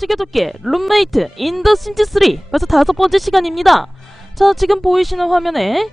시계도끼 룸메이트 인더 심즈 3 벌써 다섯 번째 시간입니다. 자 지금 보이시는 화면에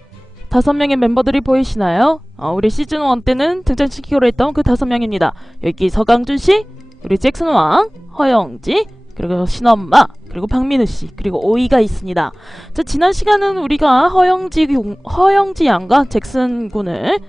다섯 명의 멤버들이 보이시나요? 어, 우리 시즌 1 때는 등장시키기로 했던 그 다섯 명입니다. 여기 서강준 씨, 우리 잭슨 왕, 허영지, 그리고 신엄마, 그리고 박민우 씨, 그리고 오이가 있습니다. 자 지난 시간은 우리가 허영지 용- 허영지 양과 잭슨 군을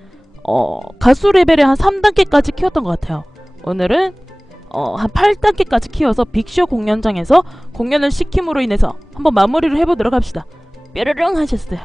어, 가수 레벨의 한 3단계까지 키웠던 것 같아요. 오늘은 어, 한 8단계까지 키워서 빅쇼 공연장에서 공연을 시킴으로 인해서 한번 마무리를 해보도록 합시다. 뾰로롱 하셨어요.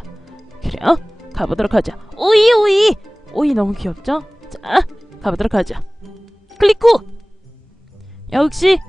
그래요? 가보도록 하죠. 오이 오이! 오이 너무 귀엽죠? 자, 가보도록 하죠. 클릭 후! 역시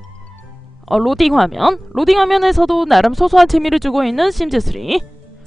어, 로딩 화면. 로딩 화면에서도 나름 소소한 재미를 주고 있는 심즈3.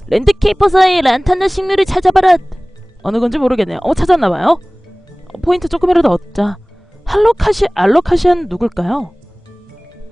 랜드케이퍼 사이 란탄나 식물을 찾아봐라! 어느 건지 모르겠네요. 어, 찾았나봐요. 어, 포인트 조금이라도 얻자. 할로카시 알로카시안 누굴까요?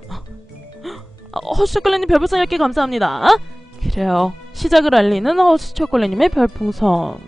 어, 허슈초콜릿님 별풍선 10개 감사합니다. 그래요. 시작을 알리는 허슈초콜릿님의 별풍선.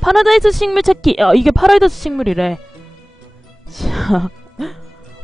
파라다이스 식물 찾기. 어, 이게 파라다이스 식물이래. 자,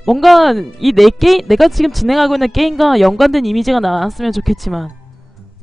뭔가 이 내 게임, 내가 지금 진행하고 있는 게임과 연관된 이미지가 나왔으면 좋겠지만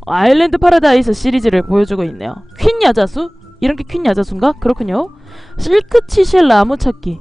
어, 아일랜드 파라다이스 시리즈를 보여주고 있네요. 퀸 야자수? 이런 게 퀸 야자수인가? 그렇군요. 실크 치실 나무 찾기.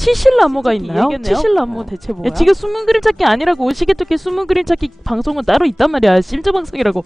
치실 나무가 있나요? 얘기겠네요. 치실 나무 어. 대체 뭐야? 지금 숨은 그림 찾기 아니라고 오시게 토끼 숨은 그림 찾기 방송은 따로 있단 말이야. 심즈 방송이라고.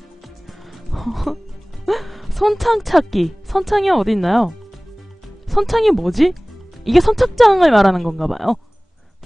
선창 찾기. 선창이 어디 있나요? 선창이 뭐지? 이게 선착장을 말하는 건가 봐요.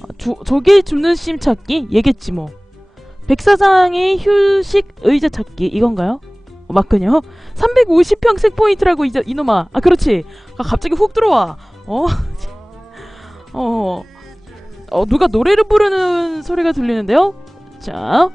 아, 주, 조개 줍는 심 찾기? 얘겠지 뭐. 백사장의 휴식 의자 찾기 이건가요? 어, 맞군요. 350평 색 포인트라고 이제 이놈아. 아 그렇지. 아, 갑자기 훅 들어와. 어. 어. 어 누가 노래를 부르는 소리가 들리는데요? 자.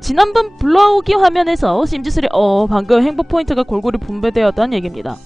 지난번 불러오기 화면에서 심지3 어 방금 행복 포인트가 골고루 분배되었다는 얘기입니다.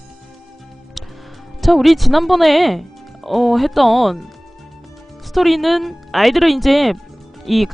자 우리 지난번에 어 했던 스토리는 아이들을 이제 이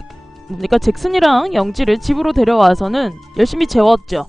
뭡니까 잭슨이랑 영지를 집으로 데려와서는 열심히 재웠죠.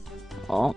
어.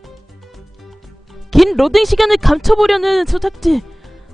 긴 로딩 시간을 감춰보려는 수작지.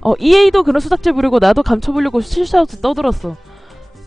어 EA도 그런 수작질 부리고 나도 감춰보려고 실수하고 떠들었어.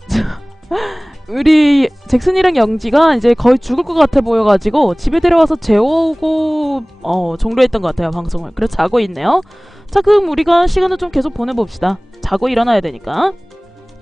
우리 잭슨이랑 영지가 이제 거의 죽을 것 같아 보여가지고 집에 데려와서 재우고 어 종료했던 것 같아요 방송을. 그래서 자고 있네요. 자 그럼 우리가 시간을 좀 계속 보내봅시다. 자고 일어나야 되니까.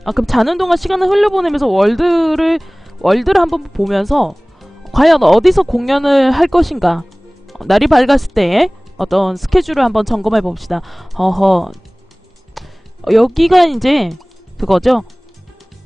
아 그럼 자는 동안 시간을 흘려보내면서 월드를 월드를 한번 보면서 과연 어디서 공연을 할 것인가 어, 날이 밝았을 때 어떤 스케줄을 한번 점검해 봅시다. 어허 어, 여기가 이제 그거죠.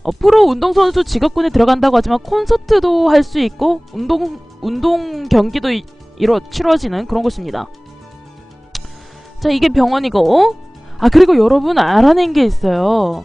어, 프로 운동선수 직업군에 들어간다고 하지만 콘서트도 할 수 있고 운동 운동 경기도 이, 이루 치러지는 그런 곳입니다. 자 이게 병원이고 아 그리고 여러분 알아낸 게 있어요.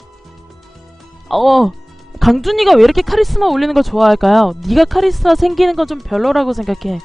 어 강준이가 왜 이렇게 카리스마 올리는 걸 좋아할까요? 네가 카리스마 생기는 건 좀 별로라고 생각해.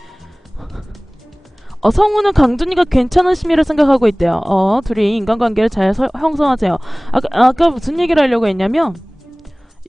어, 성우는 강준이가 괜찮은 심의를 생각하고 있대요. 어, 둘이 인간관계를 잘 서- 형성하세요. 아까, 아까 무슨 얘기를 하려고 했냐면,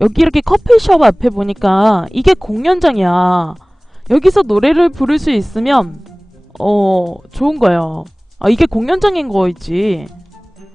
여기 이렇게 커피숍 앞에 보니까 이게 공연장이야. 여기서 노래를 부를 수 있으면, 어, 좋은 거예요. 아, 이게 공연장인 거있지.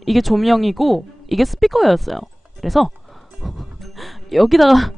이게 조명이고, 이게 스피커였어요. 그래서, 여기다가,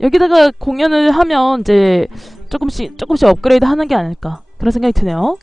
여기다가 공연을 하면 이제 조금씩, 조금씩 업그레이드 하는 게 아닐까. 그런 생각이 드네요.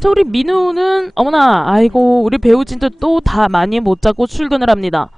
자 우리 민우는 어머나 아이고 우리 배우진도 또 다 많이 못 자고 출근을 합니다.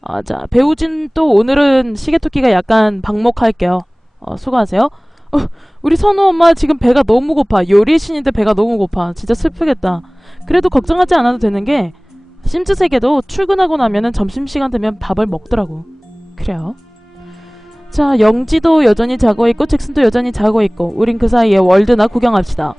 아, 자 배우진 또 오늘은 시계토끼가 약간 방목할게요. 어, 수고하세요. 어, 우리 선우 엄마 지금 배가 너무 고파. 요리 신인데 배가 너무 고파. 진짜 슬프겠다. 그래도 걱정하지 않아도 되는 게 심즈 세계도 출근하고 나면은 점심시간 되면 밥을 먹더라고. 그래요. 자 영지도 여전히 자고 있고 잭슨도 여전히 자고 있고 우린 그 사이에 월드나 구경합시다.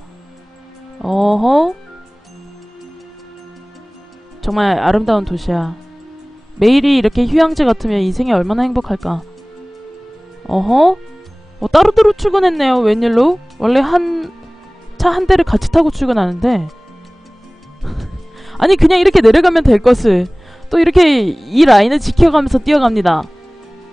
어허. 정말 아름다운 도시야. 매일이 이렇게 휴양지 같으면 인생이 얼마나 행복할까. 어허. 어, 따로따로 출근했네요. 웬일로? 원래 한 차 한 대를 같이 타고 출근하는데. 아니 그냥 이렇게 내려가면 될 것을 또 이렇게 이 라인을 지켜가면서 뛰어갑니다.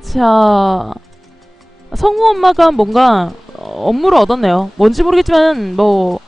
자 성우 엄마가 뭔가 어, 업무를 얻었네요. 뭔지 모르겠지만 뭐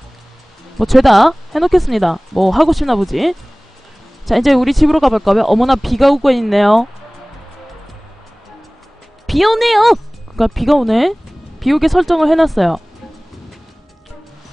뭐 죄다 해놓겠습니다. 뭐 하고 싶나 보지. 자 이제 우리 집으로 가볼까요? 어머나 비가 오고 있네요. 비 오네요! 그니까 비가 오네? 비 오게 설정을 해놨어요.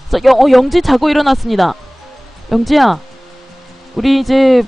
자, 영, 어, 영지 자고 일어났습니다. 영지야, 우리 이제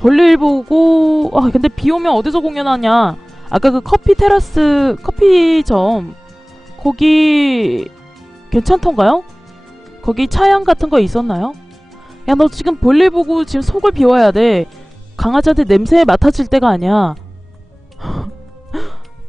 볼일 보고, 아, 근데 비 오면 어디서 공연하냐? 아까 그 커피 테라스, 커피점, 거기, 괜찮던가요? 거기 차양 같은 거 있었나요? 야, 너 지금 볼일 보고 지금 속을 비워야 돼. 강아지한테 냄새 맡아질 때가 아니야.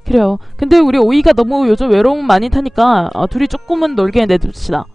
그래요. 근데 우리 오이가 너무 요즘 외로움 많이 타니까 어, 둘이 조금은 놀게 내둡시다.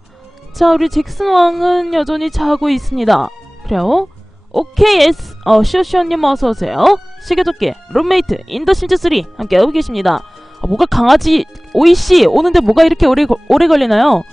자, 우리 잭슨 왕은 여전히 자고 있습니다. 그래요. 오케이, 에스. 어, 시오시오님 어서오세요. 시계도끼, 룸메이트, 인더 심즈3 함께하고 계십니다. 아, 뭐가 강아지, 오이씨, 오는데 뭐가 이렇게 오래, 거- 오래 걸리나요?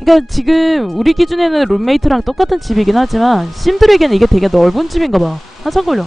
그러니까 지금 우리 기준에는 룸메이트랑 똑같은 집이긴 하지만 심들에게는 이게 되게 넓은 집인가 봐. 한참 걸려.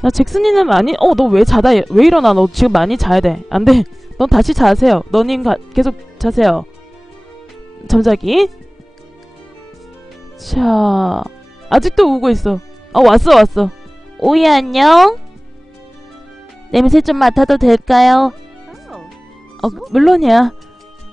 나 잭슨이는 많이 어 너 왜 자다 왜 일어나 너 지금 많이 자야 돼. 안 돼. 넌 다시 자세요. 너님 가, 계속 자세요. 잠자기. 자 아직도 우고 있어. 어 왔어 왔어. 오이 안녕. 냄새 좀 맡아도 될까요? 어 물론이야.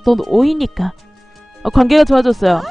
넌 오이니까. 어, 관계가 좋아졌어요.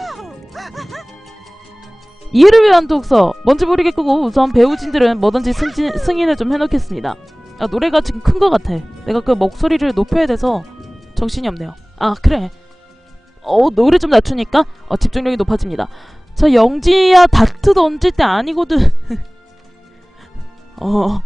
이해를 위한 독서. 뭔지 모르겠고 우선 배우진들은 뭐든지 승진, 승인을 좀 해놓겠습니다. 아 노래가 지금 큰 것 같아. 내가 그 목소리를 높여야 돼서 정신이 없네요. 아 그래. 어 노래 좀 낮추니까 어, 집중력이 높아집니다. 저 영지야 다트 던질 때 아니거든. 어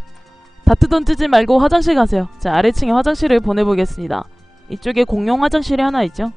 다트 던지지 말고 화장실 가세요. 자 아래층에 화장실을 보내보겠습니다. 이쪽에 공용 화장실이 하나 있죠.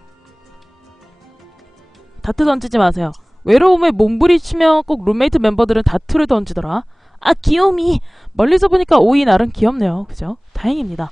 다트 던지지 마세요. 외로움에 몸부림치며 꼭 룸메이트 멤버들은 다트를 던지더라. 아 귀요미 멀리서 보니까 오이 나름 귀엽네요. 그죠? 다행입니다.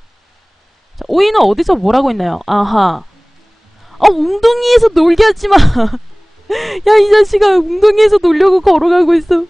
자, 오이는 어디서 뭐라고 있나요? 아하. 아 웅덩이에서 놀게 하지 마. 야 이 자식아 웅덩이에서 놀려고 걸어가고 있어.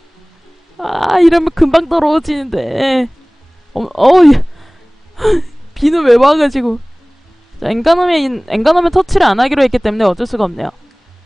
아 이러면 금방 더러워지는데. 어, 어 야. 비는 왜 와가지고. 자, 엔간하면 엔간하면 터치를 안 하기로 했기 때문에 어쩔 수가 없네요.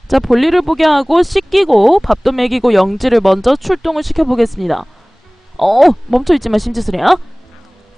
자, 볼일을 보게 하고 씻기고 밥도 먹이고 영지를 먼저 출동을 시켜보겠습니다. 어, 멈춰있지 마 심지스레야.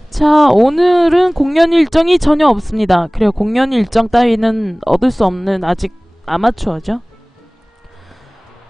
자, 오늘은 공연 일정이 전혀 없습니다. 그래요, 공연 일정 따위는 얻을 수 없는 아직 아마추어죠.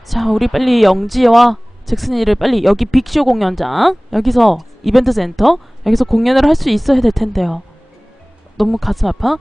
자, 우리 빨리 영지와 잭슨이를 빨리 여기 빅쇼 공연장 여기서 이벤트 센터 여기서 공연을 할 수 있어야 될 텐데요. 너무 가슴 아파?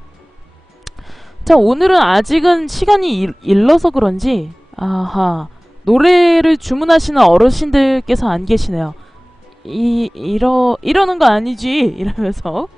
자 오늘은 아직은 시간이 일, 일러서 그런지 아하 노래를 주문하시는 어르신들께서 안 계시네요. 이 이러 이러는 거 아니지 이러면서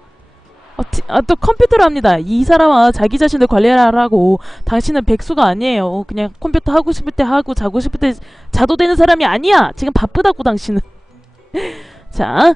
어, 티- 아, 또 컴퓨터를 합니다. 이 사람아 자기 자신을 관리하라고 당신은 백수가 아니에요. 그냥 컴퓨터 하고 싶을 때 하고 자고 싶을 때 자도 되는 사람이 아니야. 지금 바쁘다고 당신은. 자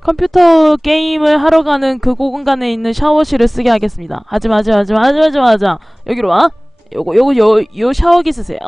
컴퓨터 게임을 하러 가는 그 공간에 있는 샤워실을 쓰게 하겠습니다. 하지마 하지마 하지마 하지마 하지마 하지마 여기로 와. 요거 요거 요, 요 샤워기 쓰세요.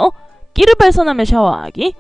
끼를 발산하며 샤워하기.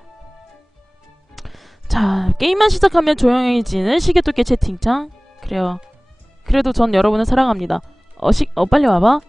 자 게임만 시작하면 조용해지는 시계토끼 채팅창. 그래요. 그래도 전 여러분을 사랑합니다. 어, 시, 어 빨리 와봐.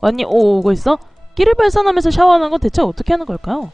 왔니? 오 오고 있어? 끼를 발산하면서 샤워하는 건 대체 어떻게 하는 걸까요?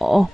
어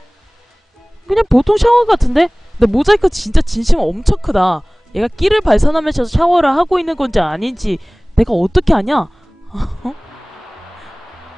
그냥 보통 샤워 같은데? 근데 모자이크 진짜 진심 엄청 크다. 얘가 끼를 발산하면서 샤워를 하고 있는 건지 아닌지 내가 어떻게 아냐?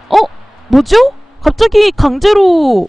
어? 뭐죠? 갑자기 강제로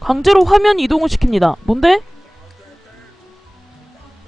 강제로 화면 이동을 시킵니다. 뭔데?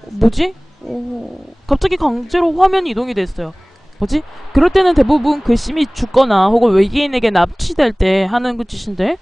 어, 뭐지? 어, 갑자기 강제로 화면 이동이 됐어요. 뭐지? 그럴 때는 대부분 괘씸이 죽거나 혹은 외계인에게 납치될 때 하는 그 짓인데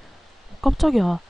깜짝이야.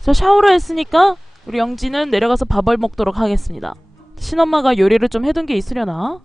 자 샤워를 했으니까 우리 영지는 내려가서 밥을 먹도록 하겠습니다. 신엄마가 요리를 좀 해둔 게 있으려나?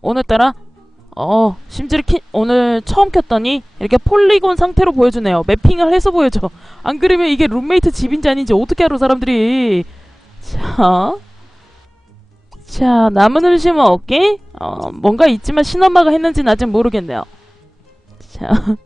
오늘따라 어 심지어 키, 오늘 처음 켰더니 이렇게 폴리곤 상태로 보여주네요. 매핑을 해서 보여줘. 안 그러면 이게 룸메이트 집인지 아닌지 어떻게 알아 사람들이. 자, 자 남은 음식은 없게 어, 뭔가 있지만 신엄마가 했는지는 아직 모르겠네요. 자.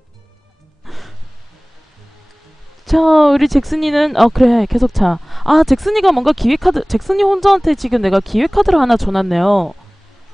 자, 우리 잭슨이는 어 그래 계속 자. 아 잭슨이가 뭔가 기획 카드 잭슨이 혼자한테 지금 내가 기획 카드를 하나 줘놨네요.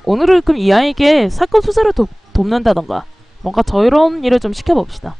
오늘은 그럼 이 아이에게 사건 수사를 도, 돕는다던가 뭔가 저런 일을 좀 시켜봅시다.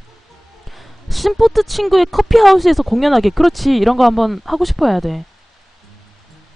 심포트 친구의 커피하우스에서 공연하기 그렇지 이런 거 한번 하고 싶어야 돼.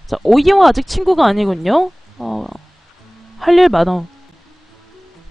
자, 오이와 아직 친구가 아니군요. 어, 할 일 많어.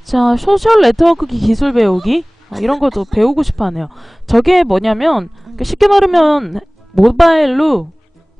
자, 소셜 네트워크 기- 기술 배우기. 어, 이런 것도 배우고 싶어 하네요. 저게 뭐냐면, 그 쉽게 말하면, 모바일로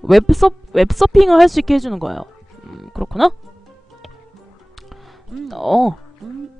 웹서, 웹서핑을 할 수 있게 해주는 거예요. 음, 그렇구나? 어,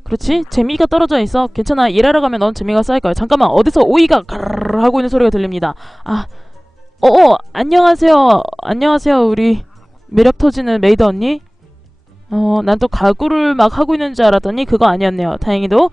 그렇지. 재미가 떨어져 있어. 괜찮아. 일하러 가면 넌 재미가 쌓일 거야. 잠깐만, 어디서 오이가 가르르 하고 있는 소리가 들립니다. 아, 어, 어, 안녕하세요. 안녕하세요, 우리 매력 터지는 메이드 언니. 어, 난 또 가구를 막 하고 있는 줄 알았더니 그거 아니었네요. 다행히도.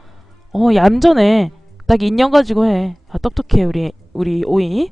어, 얌전해. 딱 인형 가지고 해. 아, 똑똑해, 우리, 우리 오이.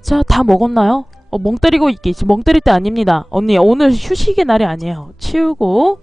자, 다 먹었나요? 어, 멍 때리고 있기. 지금 멍 때릴 때 아닙니다. 언니, 오늘 휴식의 날이 아니에요. 치우고,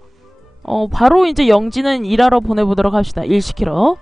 어, 바로 이제 영지는 일하러 보내보도록 합시다. 일 시키러.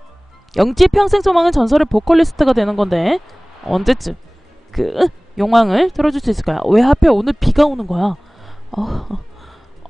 영지의 평생 소망은 전설의 보컬리스트가 되는 건데, 언제쯤 그 욕망을 들어줄 수 있을까요? 왜 하필 오늘 비가 오는 거야? 어,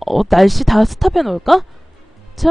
어 날씨 다 스탑해 놓을까? 자,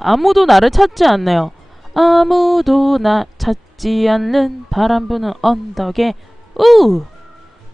아무도 나를 찾지 않네요. 아무도 나 찾지 않는 바람 부는 언덕에 우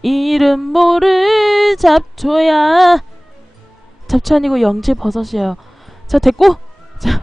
이름 모를 잡초야 잡초 아니고 영지 버섯이에요. 자 됐고 자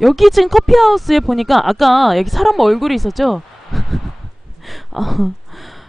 여기 지금 커피하우스에 보니까 아까 여기 사람 얼굴이 있었죠? 어,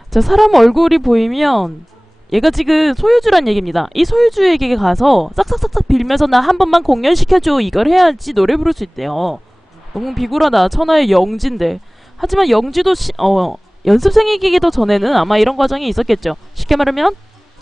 자 사람 얼굴이 보이면 얘가 지금 소유주란 얘기입니다. 이 소유주에게 가서 싹싹싹싹 빌면서 나 한 번만 공연시켜줘 이걸 해야지 노래 부를 수 있대요. 너무 비굴하다. 천하의 영지인데. 하지만 영지도 시, 어, 연습생이기도 전에는 아마 이런 과정이 있었겠죠. 쉽게 말하면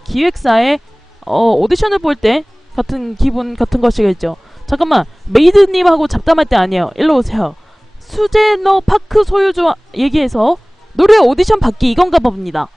기획사에 어, 오디션을 볼 때 같은 기분 같은 것이겠죠. 잠깐만 메이드님하고 잡담할 때 아니에요. 일로 오세요. 수제너 파크 소유주 얘기해서 노래 오디션 받기 이건가 봅니다.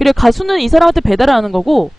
그래 가수는 이 사람한테 배달을 하는 거고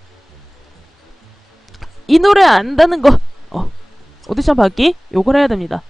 이 노래 안다는 거 어, 오디션 받기 요걸 해야 됩니다.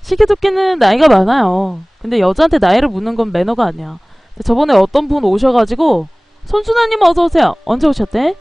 시계토끼는 나이가 많아요. 근데 여자한테 나이를 묻는 건 매너가 아니야. 저번에 어떤 분 오셔가지고 손순아님 어서 오세요. 언제 오셨대?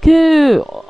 그 어,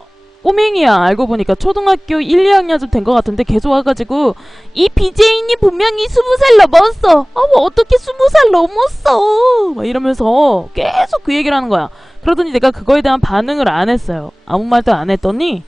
꼬맹이야 알고 보니까 초등학교 1, 2학년쯤 된 것 같은데 계속 와가지고 이 BJ님 분명히 스무 살 넘었어. 어머 어떻게 스무 살 넘었어? 막 이러면서 계속 그 얘기를 하는 거야. 그러더니 내가 그거에 대한 반응을 안 했어요. 아무 말도 안 했더니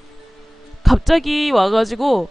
갑자기 와가지고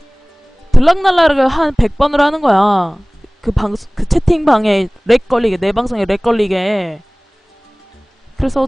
들락날락을 한 100번을 하는 거야. 그 방, 그 채팅방에 렉 걸리게, 내 방송에 렉 걸리게. 그래서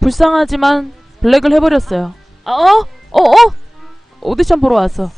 불쌍하지만 블랙을 해버렸어요. 아, 어? 어? 어? 오디션 보러 왔어.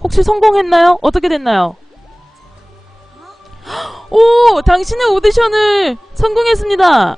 혹시 성공했나요? 어떻게 됐나요? 오! 당신의 오디션을 성공했습니다!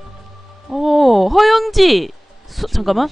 오, 허영지! 수, 잠깐만.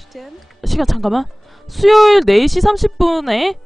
시간 잠깐만. 수요일 4시 30분에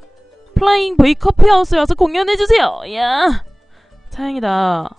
플라잉 V 커피하우스에 와서 공연해주세요! 야 다행이다.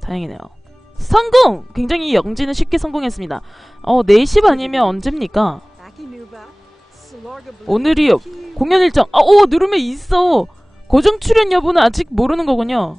다행이네요. 성공! 굉장히 영지는 쉽게 성공했습니다. 어, 4시 반이면 언제입니까? 오늘이 공연 일정. 아, 오, 누르면 있어. 고정 출연 여부는 아직 모르는 거군요.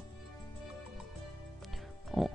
어,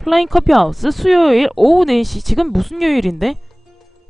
플라잉 커피 하우스 수요일 오후 4시. 지금 무슨 요일인데?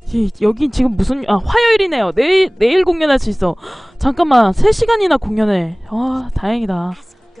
이, 여긴 지금 무슨 아, 화요일이네요. 내일 내일 공연할 수 있어. 잠깐만. 3시간이나 공연해. 아, 다행이다.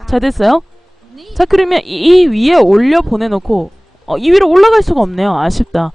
잘 됐어요? 자, 그러면 이, 이 위에 올려 보내 놓고 어, 이 위로 올라갈 수가 없네요. 아쉽다.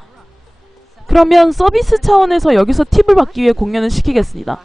그러면 서비스 차원에서 여기서 팁을 받기 위해 공연을 시키겠습니다.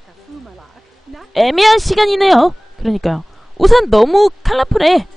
애매한 시간이네요. 그러니까요. 우선 너무 컬러풀해.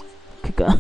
그니까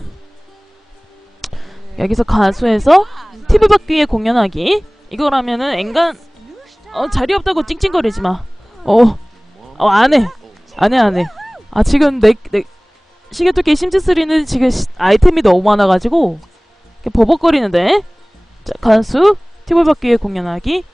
여기서 가수에서 팁을 받기 위해 공연하기. 이거라면은 앵간 어 자리 없다고 찡찡거리지 마. 어, 어 안해, 안해 안해. 아 지금 내 내 시계토끼 심즈 3는 지금 시, 아이템이 너무 많아가지고 버벅거리는데. 자 가수 팁을 받기 위해 공연하기.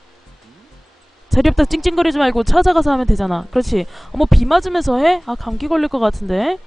자리 없다 찡찡거리지 말고 찾아가서 하면 되잖아. 그렇지. 어머 비 맞으면서 해? 아 감기 걸릴 것 같은데.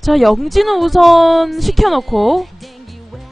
자 영지는 우선 시켜놓고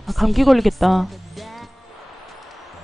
아 감기 걸리겠다.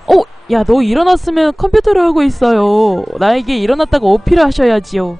어, 야너 일어났으면 컴퓨터를 하고 있어요. 나에게 일어났다고 어필을 하셔야지요.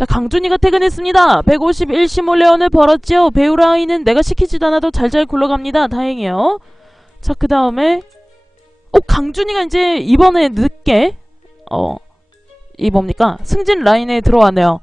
자 강준이가 퇴근했습니다. 151시 몰래 오늘 벌었지요. 배우라 아이는 내가 시키지도 않아도 잘잘 굴러갑니다. 다행이에요. 자 그 다음에 어 강준이가 이제 이번에 늦게 어 이 뭡니까 승진 라인에 들어왔네요.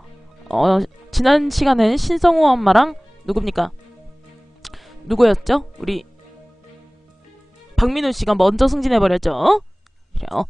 어 지난 시간엔 신성우 엄마랑 누굽니까? 누구였죠? 우리 박민우 씨가 먼저 승진해 버렸죠. 그래요.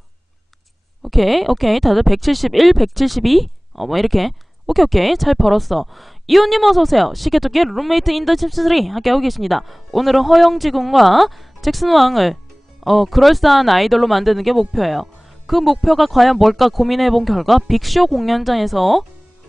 오케이, 오케이. 다들 171, 172. 어, 뭐 이렇게. 오케이, 오케이. 잘 벌었어. 이호님 어서 오세요. 시계토끼 룸메이트 인더 칩스3 함께하고 계십니다. 오늘은 허영지 군과 잭슨 왕을 어, 그럴싸한 아이돌로 만드는 게 목표예요. 그 목표가 과연 뭘까 고민해본 결과 빅쇼 공연장에서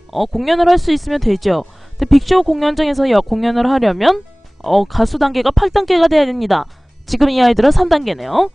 어, 공연을 할 수 있으면 되죠. 근데 빅쇼 공연장에서 여, 공연을 하려면 어, 가수 단계가 8단계가 돼야 됩니다. 지금 이 아이들은 3단계네요.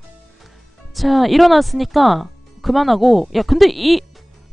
자, 일어났으니까 그만하고 야, 근데 이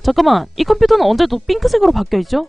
잠깐만. 이 컴퓨터는 언제 또 핑크색으로 바뀌어 있죠?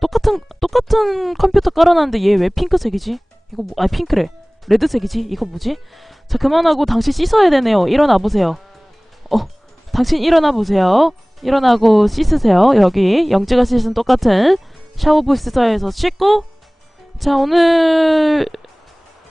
똑같은 똑같은 컴퓨터 깔아놨는데 얘 왜 핑크색이지? 이거 뭐, 아 핑크래. 레드색이지? 이거 뭐지? 자, 그만하고 당신 씻어야 되네요. 일어나 보세요. 어, 당신 일어나 보세요. 일어나고 씻으세요. 여기 영지가 씻은 똑같은 샤워 부스에서 씻고 자, 오늘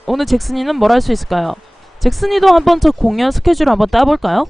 오늘 잭슨이는 뭘 할 수 있을까요? 잭슨이도 한번 저 공연 스케줄 한번 따볼까요?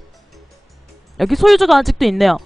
여기 소유주가 아직도 있네요.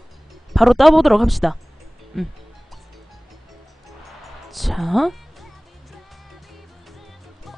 바로 따보도록 합시다. 음. 자.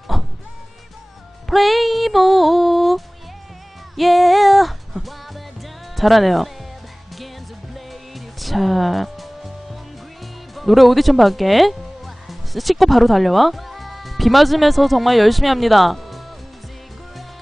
어. 플레이보. 예. 잘하네요. 자. 노래 오디션 받게. 씻고 바로 달려와. 비 맞으면서 정말 열심히 합니다.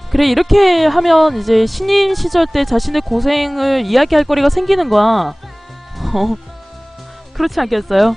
그래 이렇게 하면 이제 신인 시절 때 자신의 고생을 이야기할 거리가 생기는 거야. 어, 그렇지 않겠어요?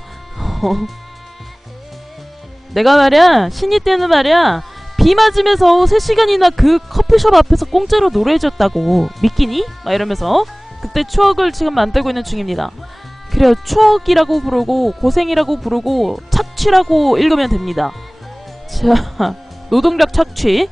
어. 내가 말이야 신인 때는 말이야 비 맞으면서 3시간이나 그 커피숍 앞에서 공짜로 노래해줬다고 믿기니? 막 이러면서 그때 추억을 지금 만들고 있는 중입니다. 그래요 추억이라고 부르고 고생이라고 부르고 착취라고 읽으면 됩니다. 자 노동력 착취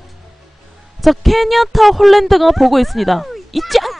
자 케냐타 홀랜드가 보고 있습니다. 않겠다.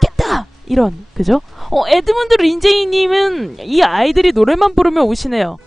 이런 그죠? 어 에드문드 린제이님은 이 아이들이 노래만 부르면 오시네요.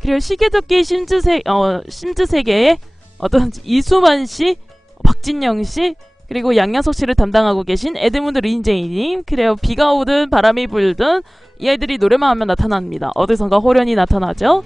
그리고 시계토끼 심즈세 어 심즈세계의 어떤 이수만 씨, 박진영 씨 그리고 양양석 씨를 담당하고 계신 에드문드 린제이님 그래요 비가 오든 바람이 불든 이 아이들이 노래만 하면 나타납니다. 어디선가 호련히 나타나죠.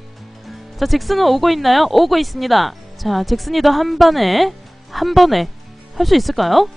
자 잭슨은 오고 있나요? 오고 있습니다. 자 잭슨이도 한 번에 한 번에 할 수 있을까요?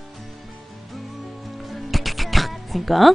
그러니까.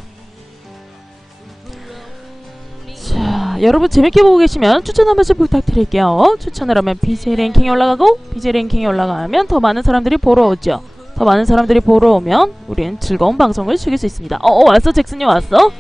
자 여러분 재밌게 보고 계시면 추천 한 번씩 부탁드릴게요. 추천을 하면 BJ 랭킹이 올라가고 BJ 랭킹이 올라가면 더 많은 사람들이 보러 오죠. 더 많은 사람들이 보러 오면 우린 즐거운 방송을 즐길 수 있습니다. 어, 어 왔어 잭슨이 왔어?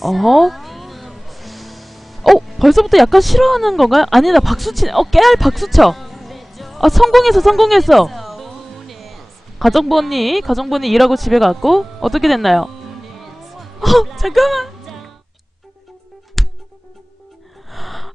어허? 어 벌써부터 약간 싫어하는 건가요? 아니다 박수치네 어 깨알 박수쳐. 아 성공했어 성공했어 가정부 언니 가정부 언니 일하고 집에 갔고 어떻게 됐나요? 어 잠깐만.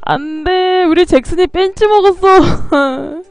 안 돼. 우리 잭슨이 벤치 먹었어.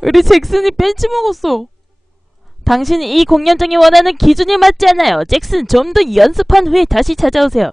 우리 잭슨이 벤치 먹었어. 당신이 이 공연장이 원하는 기준이 맞지 않아요. 잭슨 좀 더 연습한 후에 다시 찾아오세요.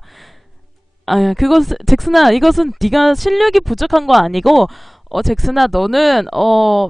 아 그것 잭슨아 이것은 네가 실력이 부족한 거 아니고 어 잭슨아 너는 어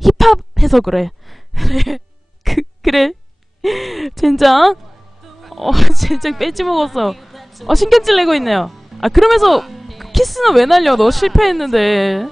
힙합해서 그래 그 그래. 젠장? 어 젠장 빼지 먹었어. 어 신경질 내고 있네요. 아 그러면서 키스는 왜 날려? 너 실패했는데.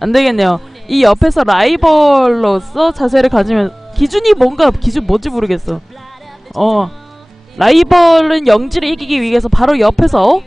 안 되겠네요. 이 옆에서 라이벌로서 자세를 가지면 기준이 뭔가 기준 뭔지 모르겠어. 어. 라이벌은 영지를 이기기 위해서 바로 옆에서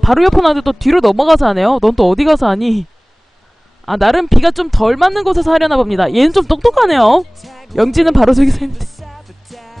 바로 옆에 나는데 또 뒤로 넘어가서 하네요. 넌 또 어디 가서 하니? 아 나름 비가 좀 덜 맞는 곳에서 하려나 봅니다. 얘는 좀 똑똑하네요. 영지는 바로 저기서 있는데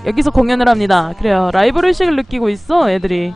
여기서 공연을 합니다. 그래요. 라이벌 의식을 느끼고 있어 애들이.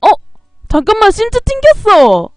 어? 잠깐만 심트 튕겼어.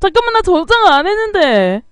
잠깐만 나 저장 안 했는데.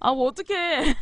아 뭐 어떡해.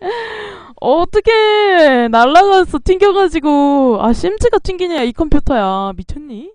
어떻게 날라갔어 튕겨가지고 아 심즈가 튕기냐 이 컴퓨터야 미쳤니?